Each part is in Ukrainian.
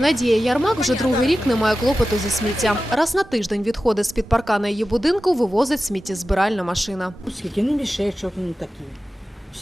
Надія Ярмак вже другий рік не має клопоту зі сміттям. Раз на тиждень відходи з-під паркана її будинку вивозить сміттєзбиральна машина. Скільки? Ну, мішечок, ну такі.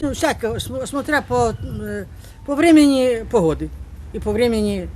Ну, всяке, см- смотря по, е, по времени погоди і по времени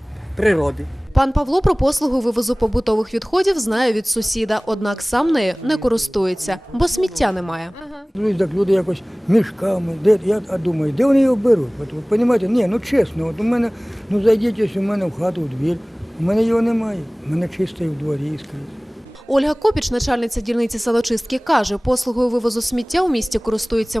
природи. Пан Павло про послугу вивозу побутових відходів знає від сусіда, однак сам нею не користується, бо сміття немає. Люди, так люди якось мішками, де я а думаю, де вони його беруть? От, ви розумієте? Ні, ну чесно, от у мене, ну зайдіть ось у мене в хату, в двір. У мене його немає. У мене чисто і в дворі скрізь. Ольга Копіч, начальниця дільниці салочистки, каже, послугою вивозу сміття у місті користується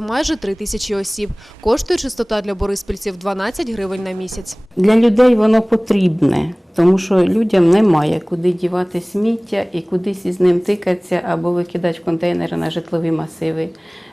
майже три тисячі осіб. Коштує чистота для бориспільців 12 гривень на місяць. Для людей воно потрібне, тому що людям немає куди дівати сміття і кудись із ним тикатися або викидати в контейнери на житлові масиви.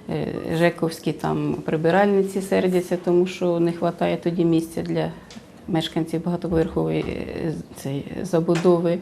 Е, Жековські там прибиральниці сердяться, тому що не вистачає тоді місця для мешканців багатоповерхової е, забудови.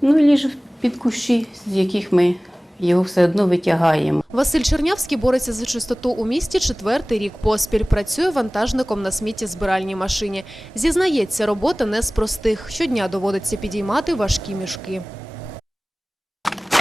Ну і під кущі, з яких ми його все одно витягаємо. Василь Чернявський бореться за чистоту у місті четвертий рік поспіль. Працює вантажником на сміттєзбиральній машині. Зізнається, робота не з простих. Щодня доводиться підіймати важкі мішки.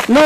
Ну,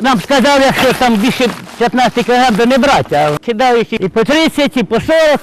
нам сказали, що там більше 15 кг то не брати, а кидають і по 30, і по 40.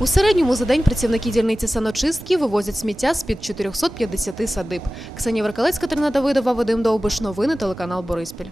У середньому за день працівники дільниці саночистки вивозять сміття з-під 450 садиб. Ксенія Веркалець, Катерина Давидова, Вадим Довбиш. Новини телеканал Бориспіль.